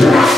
Yeah.